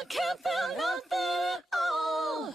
I can't feel nothing at all.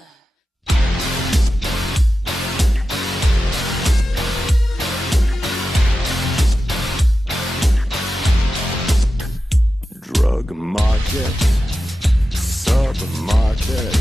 Drug market, supermarket.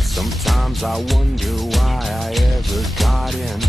Sometimes I wonder why I ever got in.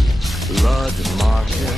Blood market,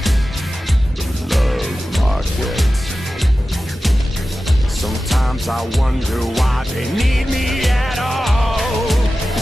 Sometimes I wonder why they need me at all.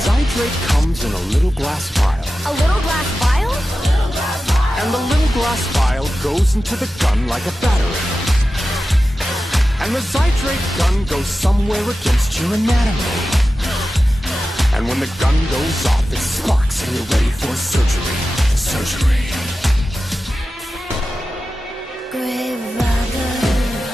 Zydrate comes in a little glass vial, A little glass vial? and the little glass vial goes into the gun like a battery. And the Zydrate gun goes somewhere against your anatomy. And when the gun goes off, it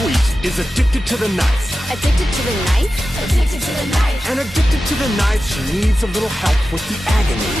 Sweet is addicted to the knife. Addicted to the knife? Addicted to the knife. And addicted to the knife, she needs a little help with the agony.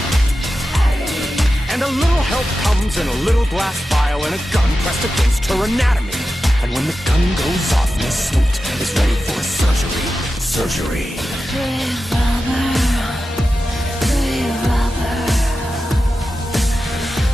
And a little help comes in a little glass vial and a gun pressed against her anatomy. And when the gun goes off, Miss Sweet is ready for a surgery. Surgery. Grave robber.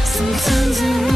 Sometimes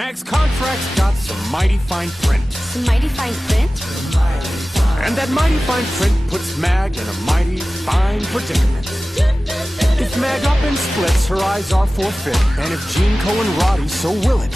Mag's Contract's got some mighty fine print. Some mighty fine print? And that mighty fine print puts Mag in a mighty fine predicament. If Mag up and splits, her eyes are forfeit. And if GeneCo and Rotti so will it,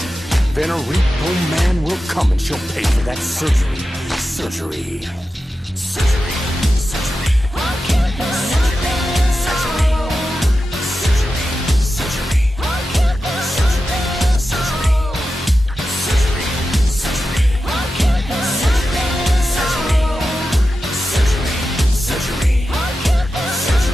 then a repo man will come and she'll pay for that surgery. Surgery.